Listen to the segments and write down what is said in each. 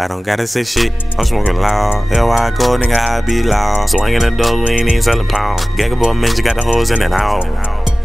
I don't gotta say shit, I'm smoking loud. Hell, I go, nigga, I be loud. Swinging the doors, we ain't even selling pounds. Gagga boy, man, you got the hoes in and out.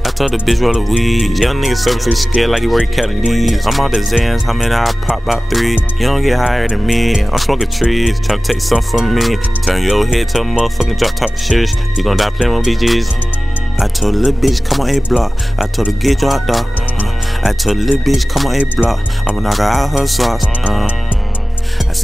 I told the bitch roll the weed. Young nigga serving fish scared like he work Captain D's. I'm out the Zans, how many I pop about three? You don't get higher than me. I'm smoking trees, trying to take something from me. Turn your head to a motherfucking drop top shit. You gon' die playing with BGs. I told the little bitch, come on A block. I told her get dropped off. Uh, I told the little bitch, come on A block. I'ma knock her out her sauce. Uh.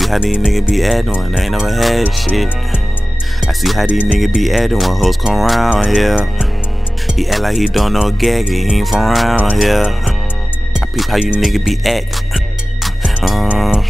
See how these niggas be acting when they ain't never had shit. I see how these niggas be acting when hoes come around here. He act like he don't know gag, he ain't from around here. I peep how you niggas be acting. Uh,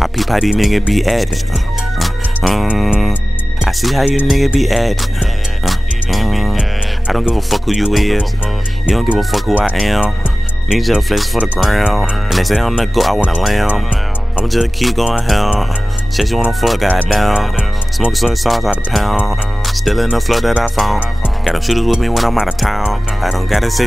I peep how these niggas be acting. Uh, uh, I see how you niggas be acting. Uh, uh, I don't give a fuck who you is. You don't give a fuck who I am. Need your flex for the ground. And they say I'm not go, I want a lamb. I'ma just keep going hell. Says you wanna fuck, goddamn. Smoking soy sauce out of pound. Still in the flow that I found. Got them shooters with me when I'm out of town. I don't gotta say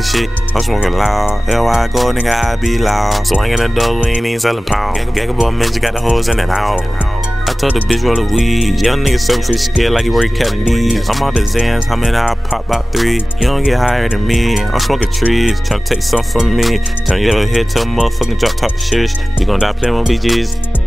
shit, I'm smoking loud. Hell, I go, nigga, I be loud. Swinging the door, we ain't even selling pounds. Gagga boy, man, you got the hoes in and out. I told the bitch roll the weed. Young nigga serving fish scared like he work Captain D's. I'm out the Zans, how many I pop about three? You don't get higher than me. I'm smoking trees, trying to take something from me. Turn your head to a motherfucking drop top shit. You gon' die playing with BGs.